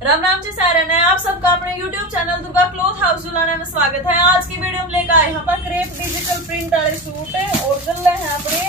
राम राम जी सारन है आप सबका अपने YouTube channel Durga cloth house जुलाने में स्वागत है। आज की वीडियो में लेकर आए यहाँ पर क्रेप डिजिटल प्रिंट वाले सूट है, और गले हैं अपने,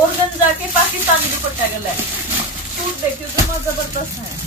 और गन जाके पाकिस्तानी दुपट्टा गले सूट देखियो जो ज़बरदस्त है।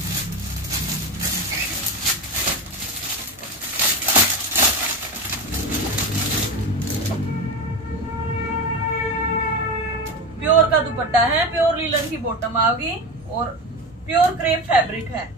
प्योर का दुपट्टा है, प्योर लीलन की बॉटम आओगी और प्योर क्रेप फैब्रिक है।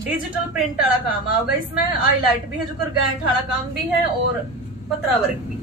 डिजिटल प्रिंट वाला काम आओगा इसमें हाईलाइट भी है जो कर गैंट वाला काम भी है और पत्रा वर्क भी।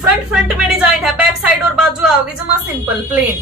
फ्रंट फ्रंट में डिज़ाइन है बैक साइड और बाजू आओगी, जमा सिंपल प्लेन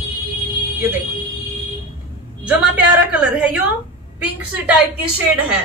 ये देखो। जमा प्यारा कलर है यो पिंक सी टाइप की शेड है।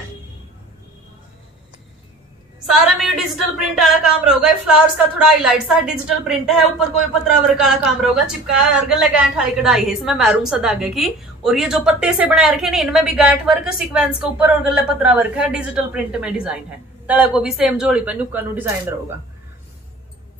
सारा में डिजिटल प्रिंट वाला काम रहेगा। फ्लावर्स का थोड़ा हाईलाइट सा डिजिटल प्रिंट है। ऊपर कोई पत्रा वर्क वाला काम रहेगा। चिपका और गले गांठ वाली कढ़ाई है। इसमें मैरून सा धागे की। और ये जो पत्ते से बनाए रखे ना, इनमें भी गांठ वर्क सिक्वेंस के ऊपर और गले पत्रा वर्क है। डिजिटल प्रिंट में डिज़ाइन है। तड़ा को भी सेम जोड़ी पर नुक्का डिज़ाइन रहेगा।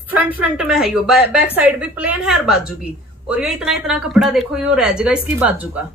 फ्रंट फ्रंट में है यो। बैक साइड भी प्लेन है और बाजू भी। और ये इतना इतना कपड़ा देखो, यो रह जाएगा इसकी बाजू का।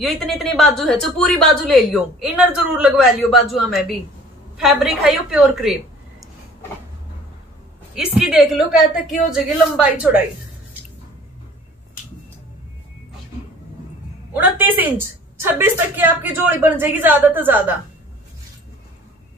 ये इतनी इतनी बाजू है। जो पूरी बाजू ले लियो। इनर ज़रूर लगवा लियो बाजू में भी। फैब्रिक है यो प्योर क्रेप इसकी देख लो, कहते की हो जाएगी लंबाई चौड़ाई। उनतीस इंच। छब्बीस तक की आपकी जोड़ी बन जाएगी ज़्यादा तो ज़्यादा।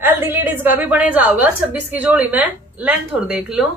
एलडी लेडीज़ का भी बने जाओगा, छब्बीस की जोड़ी में। लेंथ और देख लो।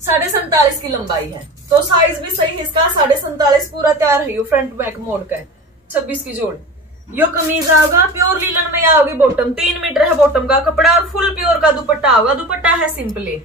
साढ़े सैतालीस की लंबाई है। तो साइज़ भी सही है इसका, साढ़े सैतालीस पूरा तैयार है फ्रंट बैक मोड का, छब्बीस की जोड़। यो कमीज आओगा प्योर लीलन में आओगी बॉटम तीन मीटर है बॉटम का कपड़ा और फुल प्योर का दुपट्टा होगा दुपट्टा है सिंपली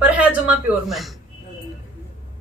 पर है जमा प्योर में।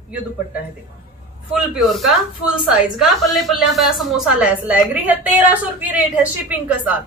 ये दुपट्टा है देखो फुल प्योर का फुल साइज़ का पल्ले पल्ले पे समोसा लैस लग रही है, तेरह सौ रुपये रेट है शिपिंग के साथ।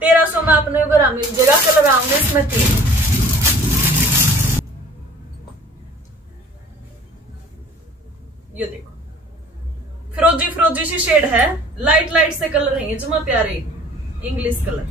तेरह सौ में अपने घर मिल जाएगा कलर आऊँगे इसमें तीन ये देखो। फिरोजी फिरोजी सी शेड है। लाइट लाइट से कलर है जमा प्यारे इंग्लिश कलर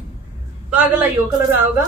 तो अगला यो कलर आओगा।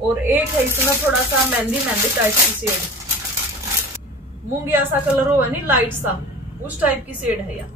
और एक है इसमें थोड़ा सा मेहंदी मेहंदी टाइप की शेड मूंगिया सा कलर हो नहीं लाइट सा। उस टाइप की शेड है यार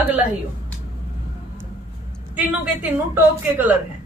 अगला ही यो। तीनों के तीनों टॉप के कलर है।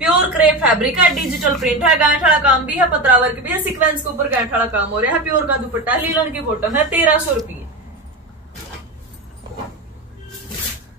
प्योर क्रेप फैब्रिक है, डिजिटल प्रिंट है, गांठ वाला काम भी है पतरा वर्क भी है सिक्वेंस के ऊपर गांठ वाला काम हो रहा है प्योर का दुपट्टा लीलन की बॉटम है, तेरह सौ रुपये।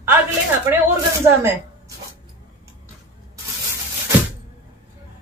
अगले अपने और गंजा में।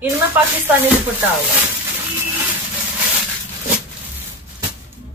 इनमें पाकिस्तानी दुपट्टा होगा।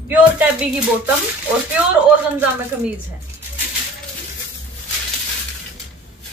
प्योर टैबी की बॉटम और प्योर और गंजा में कमीज है।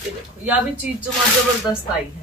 ये देखो या भी चीज़ जो ज़बरदस्त आई है।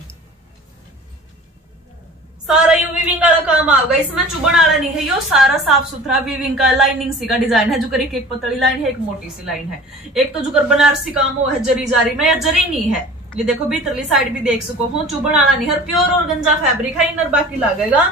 सारा ये वीविंग वाला काम आएगा इसमें चुबन वाला नहीं है। यो सारा साफ़ सुथरा वीविंग का लाइनिंग सी का डिज़ाइन है, जो कर एक पतली लाइन है, एक मोटी सी लाइन है। एक तो जो कर बनारसी काम वो है, जरी जारी में, या जरी नहीं है। ये देखो, भीतरली साइड भी देख सको। हो चुबन वाला नहीं है। प्योर और गंजा फैब्रिक है, इनर बाकी लगेगा।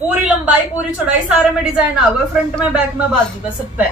पूरी लंबाई, पूरी चौड़ाई सारे में डिज़ाइन आएगा फ्रंट में बैक में, बाजू पे सब पे।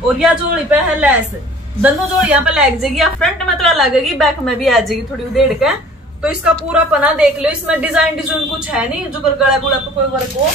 और यह जोड़ी पे है लेस दोनों जोड़ी यहाँ पे लग जाएगी। फ्रंट में तो लगेगी बैक में भी आ जाएगी थोड़ी उधेड़ के। तो इसका पूरा पना देख लो, इसमें डिज़ाइन डिज़ाइन कुछ है नहीं, जो गला गुला पे कोई वर्क हो।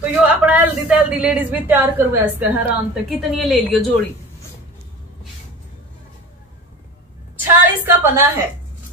तो यो अपना हेल्दी हेल्दी लेडीज़ भी तैयार करवा इसका आराम तक। कितनी ले लियो जोड़ी? छियालीस का पना है।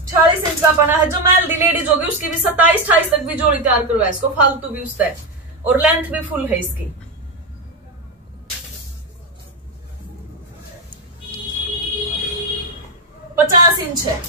छियालीस इंच का पना है। जो मैं हेल्दी लेडीज़ होगी, उसकी भी सत्ताईस अठाईस तक भी जोड़ी तैयार करवा इसको। फालतू भी उसका है और लेंथ भी फुल है इसकी। पचास इंच है।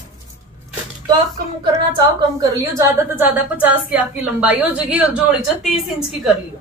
तो आप कम करना चाहो, कम कर लियो। ज़्यादा तो ज़्यादा पचास की आपकी लंबाई हो जाएगी और जोड़ी जो तीस इंच की कर लियो।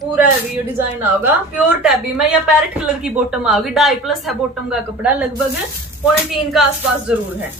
पूरा हैवी डिज़ाइन आओगा। प्योर टैबी में या पैरेट कलर की बॉटम आओगी ढाई प्लस है बॉटम का कपड़ा, लगभग पौने तीन का आसपास ज़रूर है।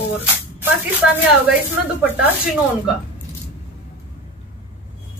और पाकिस्तानी आओगा इसमें दुपट्टा चिनोन का।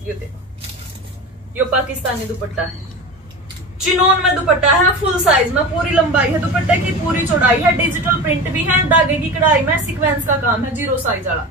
ये देखो, ये पाकिस्तानी दुपट्टा है। चिनोन में दुपट्टा है फुल साइज़ में, पूरी लंबाई है दुपट्टे की, पूरी चौड़ाई है डिजिटल प्रिंट भी है, धागे की कढ़ाई में सीक्वेंस का काम है ज़ीरो साइज़ वाला।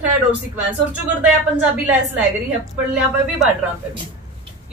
थ्रेड और सीक्वेंस और चुगरदया पंजाबी लैस लग रही है पल्लिया पे भी बार्डर पे भी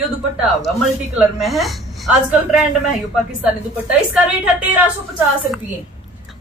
ये दुपट्टा होगा मल्टी कलर में है। आजकल ट्रेंड में है, ये पाकिस्तानी दुपट्टा। इसका रेट है तेरह सौ पचास रुपये।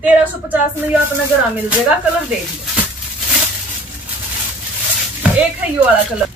तेरह सौ पचास में ये अपना घर मिल जाएगा कलर देख लो एक है ये वाला colour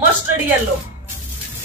mustard yellow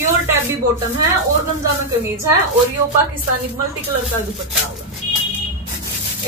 pure tabby bottom है और गंजा में कमीज है और ये पाकिस्तानी मल्टी कलर का दुपट्टा होगा।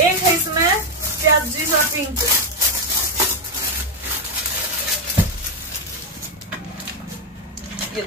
एक है इसमें प्याजी सा पिंक ये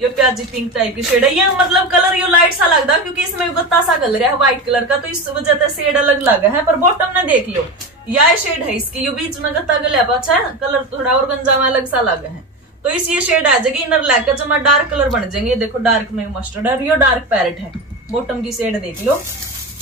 ये प्याजी पिंक टाइप की शेड है। ये मतलब कलर ये लाइट सा लगता है क्योंकि इसमें बत्ता सा कलर है व्हाइट कलर का तो इस वजह से शेड अलग लगा है, पर बॉटम ने देख लो। यह शेड है इसकी, ये बीच में गत्ता गलिया पाछा है कलर थोड़ा और गंजा में अलग सा लगा है। तो इस ये शेड आ जाएगी इनर लैक लेकर जमा डार्क कलर बन जाएँगे देखो डार्क में मस्टर्ड है ये डार्क पैरेट है। बॉटम की शेड देख लो,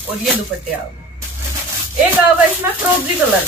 और ये दुपट्टे आओगे एक आओगा इसमें फ्रोजी कलर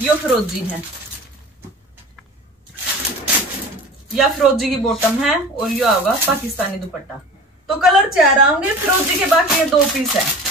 यो फिरोजी है। या फिरोजी की बॉटम है, और यो आएगा पाकिस्तानी दुपट्टा। तो कलर चार आएँगे फिरोजी के बाकी ये दो पीस है।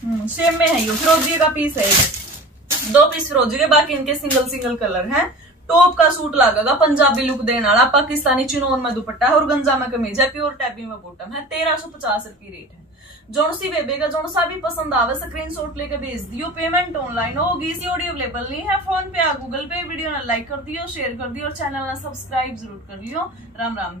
सेम हम्म, में है यो। फिरोजी का पीस है दो पीस फिरोजी के बाकी इनके सिंगल सिंगल कलर है। टॉप का सूट लगेगा पंजाबी लुक देने वाला पाकिस्तानी चिनोन में दुपट्टा है और गंजा में कमीज है प्योर टैबी में बॉटम है। तेरह सौ पचास रुपये रेट है। जोन सी बेबे का जोन सा भी पसंद आवे स्क्रीनशॉट लेकर भेज दियो। पेमेंट ऑनलाइन होगी सीओडी अवेलेबल नहीं है। फ़ोन पे या गूगल पे वीडियो ना लाइक कर दियो शेयर कर दियो और चैनल ना सब्सक्राइब ज़रूर कर लियो। राम राम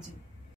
जी।